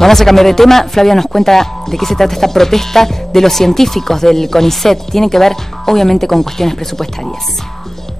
Vamos a cambiar de tema. Flavia nos cuenta de qué se trata esta protesta de los científicos del CONICET. Tiene que ver, obviamente, con cuestiones presupuestarias.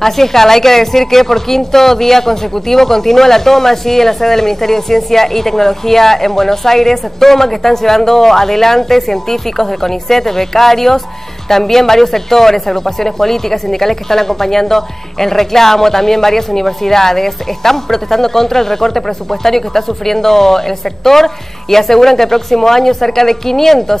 Así es, Carla. Hay que decir que por quinto día consecutivo continúa la toma allí en la sede del Ministerio de Ciencia y Tecnología en Buenos Aires. Toma que están llevando adelante científicos del CONICET, becarios, también varios sectores, agrupaciones políticas, sindicales que están acompañando el reclamo, también varias universidades. Están protestando contra el recorte presupuestario que está sufriendo el sector y aseguran que el próximo año cerca de 500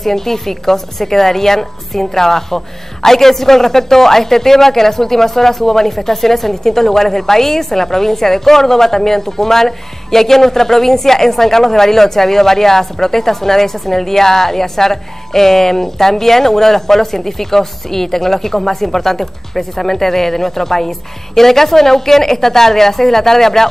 científicos se quedarían sin trabajo. Hay que decir con respecto a este tema que en las últimas horas hubo manifestaciones manifestaciones en distintos lugares del país, en la provincia de Córdoba, también en Tucumán y aquí en nuestra provincia, en San Carlos de Bariloche. Ha habido varias protestas, una de ellas en el día de ayer eh, también, uno de los polos científicos y tecnológicos más importantes precisamente de, nuestro país. Y en el caso de Neuquén, esta tarde, a las 6 de la tarde, habrá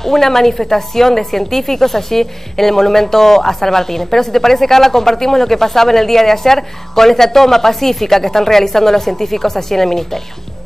una manifestación de científicos allí en el monumento a San Martín. Pero si te parece, Carla, compartimos lo que pasaba en el día de ayer con esta toma pacífica que están realizando los científicos allí en el Ministerio.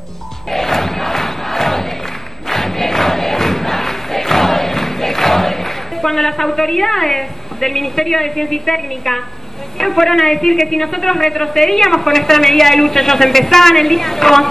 Cuando las autoridades del Ministerio de Ciencia y Técnica fueron a decir que si nosotros retrocedíamos con esta medida de lucha, ellos empezaban el diálogo,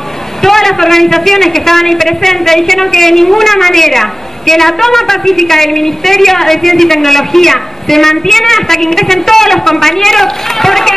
todas las organizaciones que estaban ahí presentes dijeron que de ninguna manera que la toma pacífica del Ministerio de Ciencia y Tecnología se mantiene hasta que ingresen todos los compañeros, porque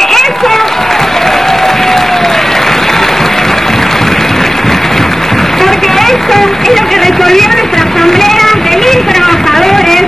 Eso es lo que resolvió nuestra asamblea de mil trabajadores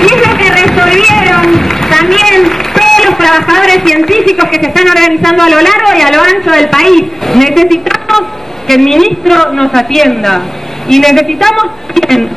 y es lo que resolvieron también todos los trabajadores científicos que se están organizando a lo largo y a lo ancho del país. Necesitamos que el ministro nos atienda y necesitamos también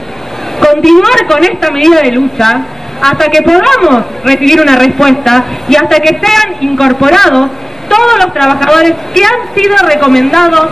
continuar con esta medida de lucha hasta que podamos recibir una respuesta y hasta que sean incorporados todos los trabajadores que han sido recomendados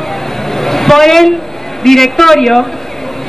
por el directorio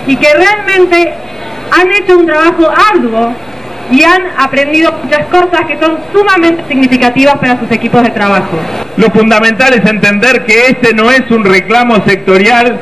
y que realmente han hecho un trabajo arduo y han aprendido muchas cosas que son sumamente significativas para sus equipos de trabajo. Lo fundamental es entender que este no es un reclamo sectorial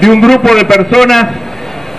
de un grupo de personas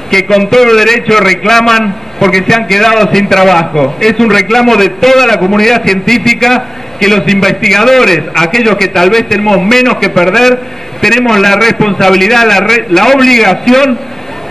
que con todo derecho reclaman porque se han quedado sin trabajo. Es un reclamo de toda la comunidad científica que los investigadores, aquellos que tal vez tenemos menos que perder, tenemos la responsabilidad, la, la obligación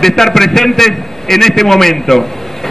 de estar presentes en este momento.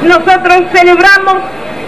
Nosotros celebramos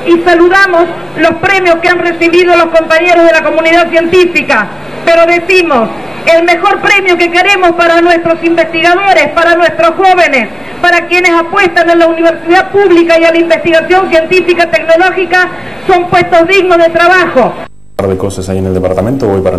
y saludamos los premios que han recibido los compañeros de la comunidad científica, pero decimos, el mejor premio que queremos para nuestros investigadores, para nuestros jóvenes, para quienes apuestan en la universidad pública y a la investigación científica tecnológica, son puestos dignos de trabajo. de cosas ahí en el departamento, voy para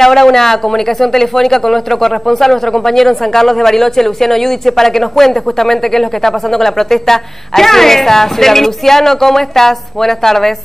ahora una comunicación telefónica con nuestro corresponsal, nuestro compañero en San Carlos de Bariloche, Luciano Yudice, para que nos cuente justamente qué es lo que está pasando con la protesta aquí en esta ciudad. Luciano, ¿cómo estás? Buenas tardes.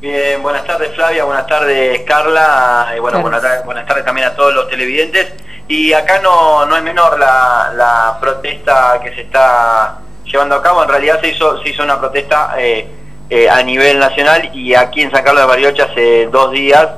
Bien, buenas tardes Flavia, buenas tardes Carla, y bueno, buenas, tardes también a todos los televidentes. Y acá no, no es menor la, protesta que se está llevando a cabo, en realidad se hizo, se hizo una protesta eh, eh, a nivel nacional y aquí en San Carlos de Bariloche hace dos días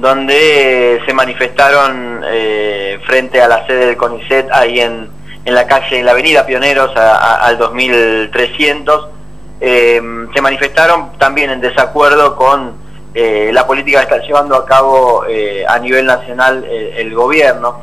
donde se manifestaron eh, frente a la sede del CONICET, ahí en, en la calle, en la avenida Pioneros, al 2300. Eh, se manifestaron también en desacuerdo con eh, la política que está llevando a cabo a nivel nacional el gobierno.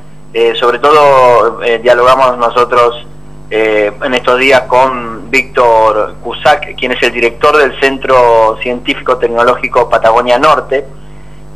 sobre todo dialogamos nosotros en estos días con Víctor Cusac, quien es el director del Centro Científico Tecnológico Patagonia Norte,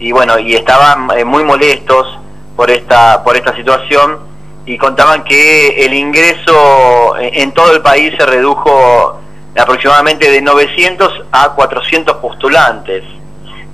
y bueno, y estaban eh, muy molestos por esta, por esta situación y contaban que el ingreso en todo el país se redujo aproximadamente de 900 a 400 postulantes,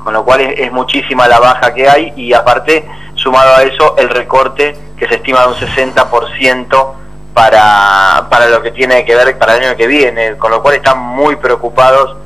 con lo cual es, muchísima la baja que hay y aparte, sumado a eso, el recorte que se estima de un 60% para, para lo que tiene que ver para el año que viene, con lo cual están muy preocupados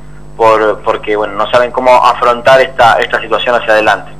porque bueno, no saben cómo afrontar esta, esta situación hacia adelante.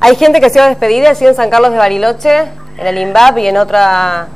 ¿Hay gente que se ha despedido así en San Carlos de Bariloche, en el INVAP y en otra...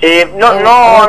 Eh, no, en, no,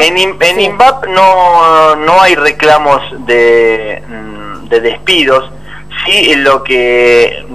en, en, INVAP no, no hay reclamos de, mm, de despidos, sí lo que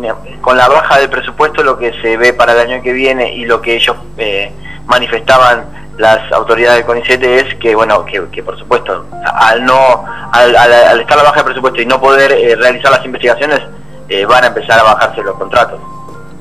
con la baja del presupuesto lo que se ve para el año que viene y lo que ellos eh, manifestaban las autoridades del CONICET es que, bueno, que, por supuesto, al no al, estar la baja de presupuesto y no poder eh, realizar las investigaciones, eh, van a empezar a bajarse los contratos.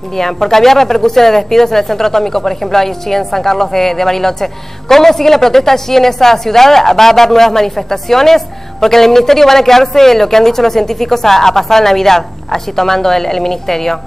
Bien, porque había repercusiones de despidos en el centro atómico, por ejemplo, allí en San Carlos de, Bariloche. ¿Cómo sigue la protesta allí en esa ciudad? ¿Va a haber nuevas manifestaciones? Porque en el ministerio van a quedarse, lo que han dicho los científicos, a, pasar Navidad, allí tomando el, ministerio.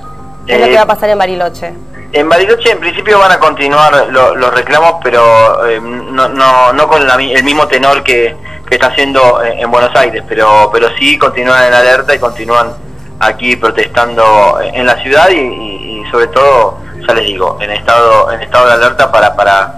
¿Qué es lo que va a pasar en Bariloche? En Bariloche en principio van a continuar los reclamos, pero eh, no, no, no, con el mismo tenor que, está haciendo en, Buenos Aires, pero, pero sí continúan en alerta y continúan aquí protestando en la ciudad y, sobre todo, ya les digo, en estado, en estado de alerta para, para,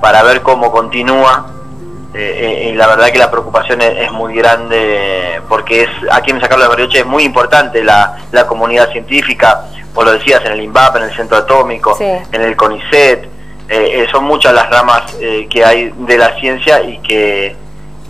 para ver cómo continúa. Eh, eh, y la verdad que la preocupación es, muy grande porque es aquí en San Carlos de Bariloche es muy importante la, la comunidad científica, vos lo decías, en el INVAP, en el Centro Atómico, en el CONICET, eh, son muchas las ramas que hay de la ciencia y que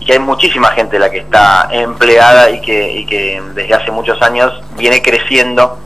y que hay muchísima gente la que está empleada y que, y que desde hace muchos años viene creciendo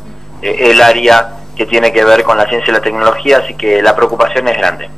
eh, el área que tiene que ver con la ciencia y la tecnología, así que la preocupación es grande.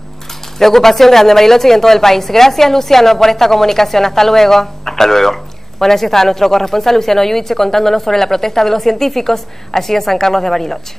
Preocupación grande, Mariloche, y en todo el país. Gracias, Luciano, por esta comunicación. Hasta luego. Hasta luego. Bueno, así estaba nuestro corresponsal Luciano Yuiche contándonos sobre la protesta de los científicos allí en San Carlos de Bariloche.